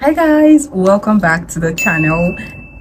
hi guys. Welcome back to the channel.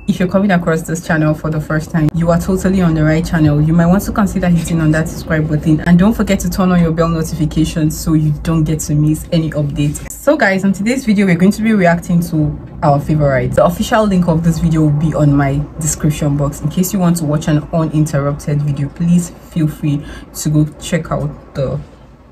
If you're coming across this channel for the first time you are totally on the right channel. You might want to consider hitting on that subscribe button and don't forget to turn on your bell notifications so you don't get to miss any updates. So guys in today's video we're going to be reacting to our favorites the official link of this video will be on my description box. In case you want to watch an uninterrupted video please feel free to go check out the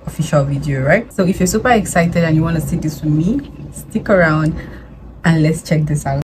official video right? So if you're super excited and you want to see this with me stick around and let's check this out.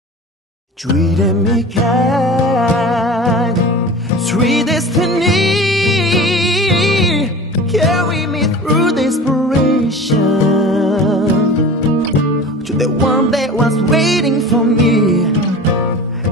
The one that was waiting for me.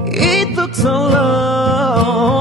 It took so long,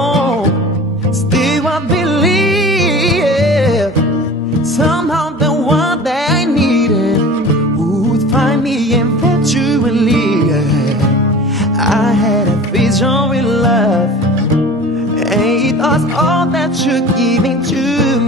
vision with love, and it was all that you're giving to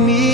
me.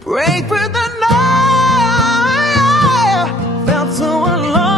Pray for the night, felt so alone,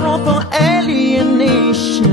prone for alienation.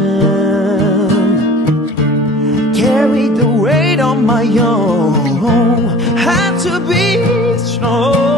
Carried the weight on my own. Had to be strong,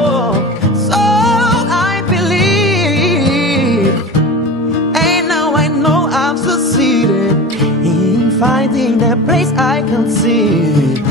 I can see.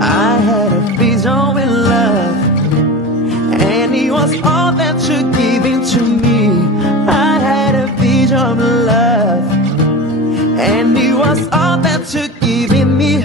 I had a vision with love, and it was all that you're giving to me. I had a vision of love. And it was all that you're giving me.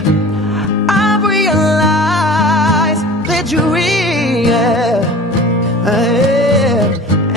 I realized that you real.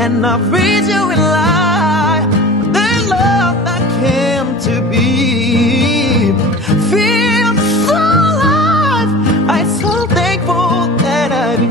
And I've read you in life.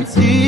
That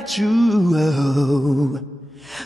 that you oh.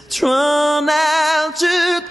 turned out to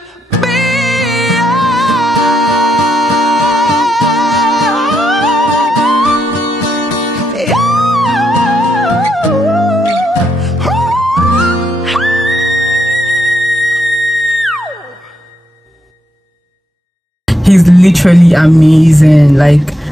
he's literally amazing like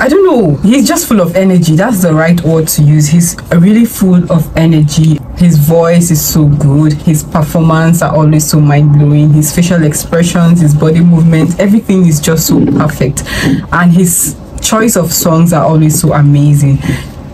i don't know. He's just full of energy. That's the right word to use. He's really full of energy. His voice is so good. His performance are always so mind-blowing. His facial expressions his body movement everything is just so perfect. And his choice of songs are always so amazing.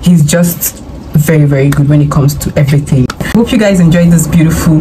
He's just very very good when it comes to everything. Hope you guys enjoyed this beautiful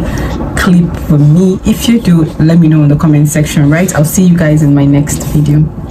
clip with me. If you do let me know in the comment section right? I'll see you guys in my next video